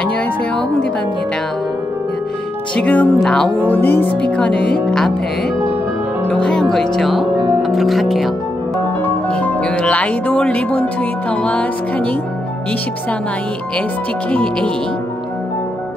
안녕하세요. 홍디바입니다. 예, 지금 나오는 스피커는 앞에 요 하얀 거 있죠? 앞으로 갈게요. 예, 요 라이도 리본 트위터와 스카닝 23i STKA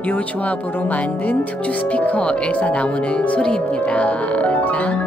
요 조합으로 만든 특주 스피커에서 나오는 소리입니다. 자,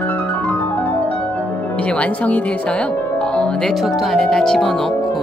이제 완성이 돼서요. 어, 네트워크도 안에 다 집어넣고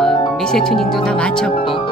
어, 미세 튜닝도 다 마쳤고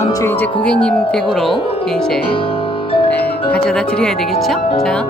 다음 주에 이제 고객님 댁으로 이제 에, 가져다 드려야 되겠죠? 자.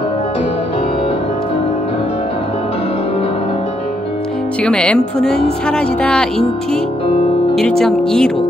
지금 앰프는 사라지다 인티 1.2로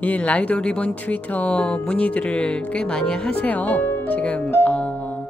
이 라이도 ribbon tweeter 문의들을 꽤 많이 하세요. 지금 어,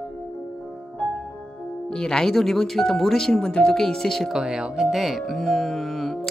이 라이도 ribbon tweeter 모르시는 분들도 꽤 있으실 거예요. 근데 음,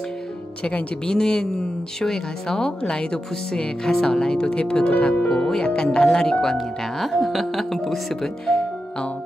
제가 이제 뮌헨 쇼에 가서 라이도 부스에 가서 라이도 대표도 봤고 약간 날라리 고 합니다. 모습은 어,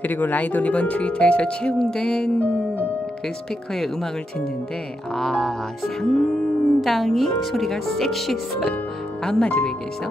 그리고 라이도 ribbon tweeter에서 채용된 그 스피커의 음악을 듣는데 아 상 당히 소리가 섹시했어요. 한마디로 얘기해서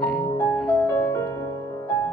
네.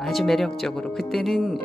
아주 매력적으로 그때는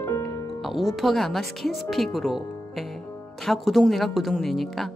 어, 우퍼가 아마 스캔스픽으로 예, 다 고동네가 고동네니까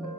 음,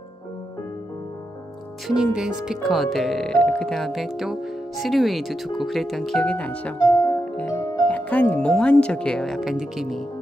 튜닝된 스피커들 그 다음에 또 쓰리웨이도 듣고 그랬던 기억이 나죠. 예, 약간 몽환적이에요. 약간 느낌이.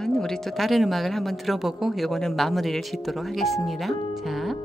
한번 우리 또 다른 음악을 한번 들어보고 이거는 마무리를 짓도록 하겠습니다. 자,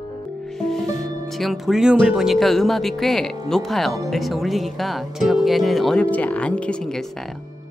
지금 볼륨을 보니까 음압이 꽤 높아요. 그래서 울리기가 제가 보기에는 어렵지 않게 생겼어요.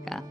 그러니까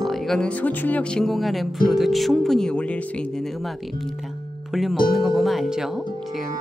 어, 이거는 소출력 진공관 앰프로도 충분히 올릴 수 있는 음압입니다. 볼륨 먹는 거 보면 알죠? 지금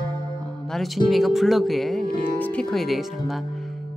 어, 마루치님이 이거 블로그에 이 스피커에 대해서 아마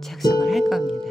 작성을 할 겁니다.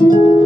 어,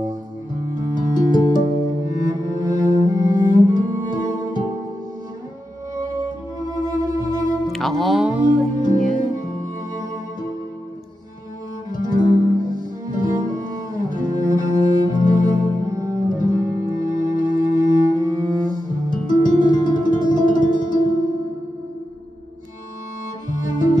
thank mm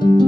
-hmm. you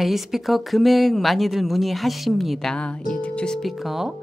자, 이 스피커 금액 많이들 문의하십니다. 이 특주 스피커.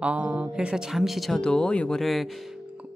어, 그래서 잠시 저도 이거를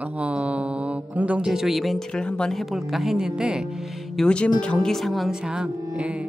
어, 공동 제조 이벤트를 한번 해볼까 했는데 요즘 경기 상황상 예,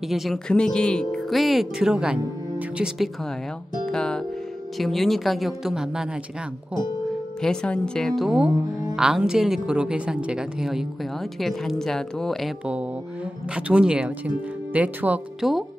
이게 지금 금액이 꽤 들어간 특주 스피커예요. 그러니까 지금 유닛 가격도 만만하지가 않고 배선제도 앙젤릭으로 배선제가 되어 있고요. 뒤에 단자도 에버 다 돈이에요. 지금 네트워크도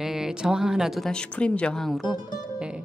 예, 저항 하나도 다 슈프림 저항으로 예,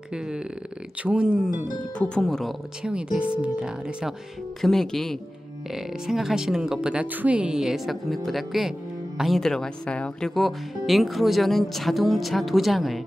그 좋은 부품으로 채용이 됐습니다. 그래서 금액이 예, 생각하시는 것보다 2A에서 금액보다 꽤 많이 들어갔어요. 그리고 인크로저는 자동차 도장을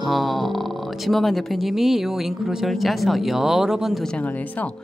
어, 지머만 대표님이 이 인크로저를 짜서 여러 번 도장을 해서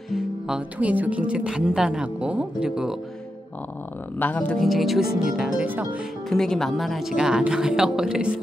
어, 통이 굉장히 단단하고 그리고 어, 마감도 굉장히 좋습니다. 그래서 금액이 만만하지가 않아요. 그래서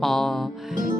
어,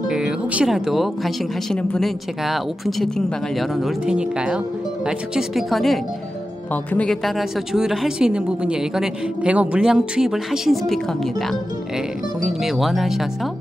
그 혹시라도 관심 가시는 분은 제가 오픈 채팅방을 열어 놓을 테니까요. 아, 특주 스피커는 어, 금액에 따라서 조율을 할 수 있는 부분이에요. 이거는 대거 물량 투입을 하신 스피커입니다. 예, 고객님이 원하셔서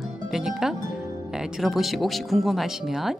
예, 들어보시고 혹시 궁금하시면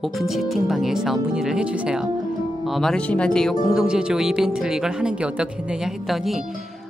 오픈 채팅방에서 문의를 해주세요. 어, 마르주님한테 이거 공동제조 이벤트를 이걸 하는 게 어떻겠느냐 했더니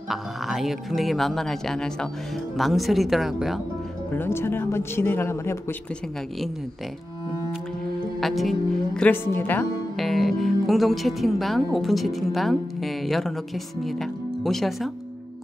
아 이거 금액이 만만하지 않아서 망설이더라고요. 물론 저는 한번 진행을 한번 해보고 싶은 생각이 있는데 음, 아무튼 그렇습니다. 예, 공동 채팅방 오픈 채팅방 예, 열어놓겠습니다. 오셔서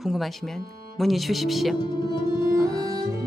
궁금하시면 문의 주십시오.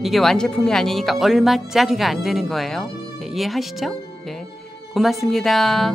어, 이게 완제품이 아니니까 얼마짜리가 안 되는 거예요. 예, 이해하시죠? 예, 고맙습니다.